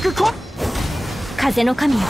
力こ風の神よ。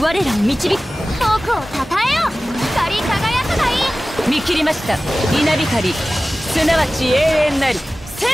我らを導く。僕をたたえよ。光り輝くがいい。見切りました。稲光。すなわち永遠なり。せー。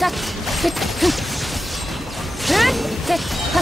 だふっふっふっせっは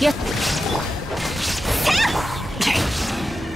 っ。やっ。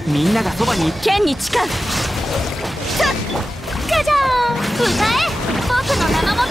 みんながそばに。剣に誓う。ガジャーン歌え。僕の名のもと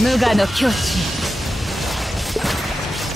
無我の境地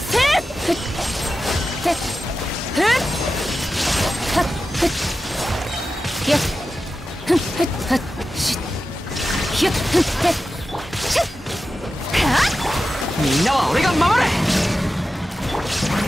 せっふっせっふっはっふっやっふっふっはっしっひゅっふっせっしゅっはっみんなは俺が守れ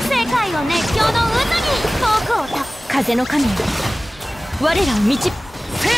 世界を熱狂の渦に僕をた風の神よ我らを導くせ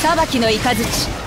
裁きの雷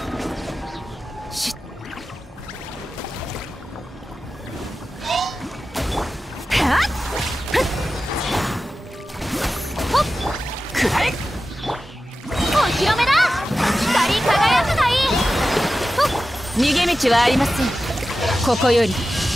お披露目だ。光り輝くがいい。逃げ道はありません。ここより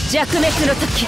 弱滅の時。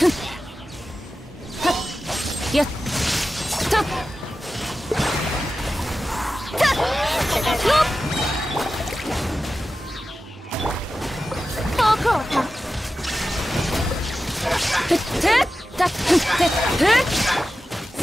ふんはっ。やっ。とたっ。よっ。僕をたふっ。てっ。たっ。ふっ。ふっ。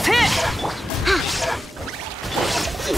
せくらえ裁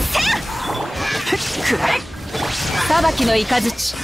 きの雷。せ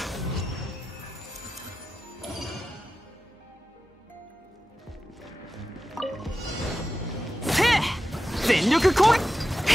全力攻撃。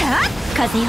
はっ風よ。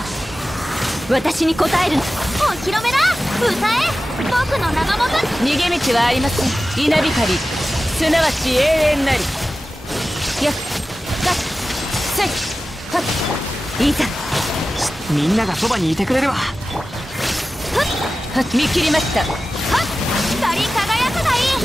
私に応えるのお披露目だ。歌え。僕の名のもと逃げ道はありません。稲光すなわち永遠なり。やっだっせいはっいざみんながそばにいてくれるわ見切りました。光り輝くがいい。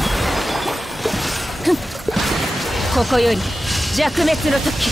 ここより弱滅の時。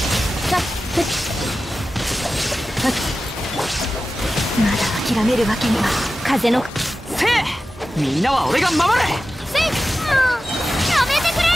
まだ諦めるわけには。風のせみんなは俺が守れ。せい。やめてくれ。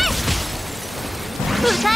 歌え。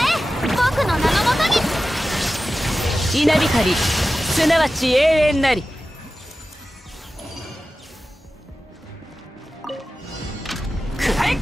僕の名のもとに。稲光すなわち永遠なり。くらえ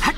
はっ？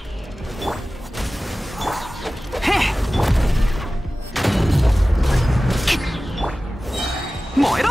へえ燃え。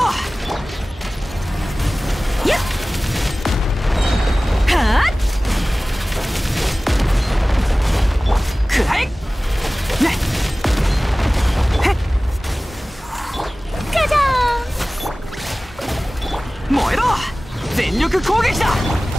力攻撃だ！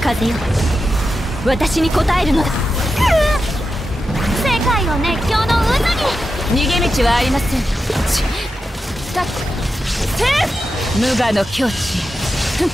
風よ。私に応えるのだ。世界を熱狂の渦に。逃げ道はありません。ちだせ無我の境地ふん。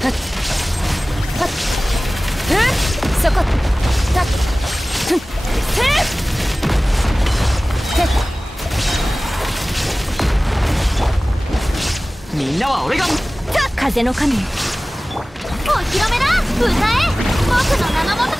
はっはっふん。そこ。だふん。せせみんなは俺が風の神。お披露目だ。歌え。僕の名のもと。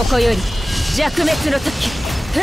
ここより弱滅の時。ふん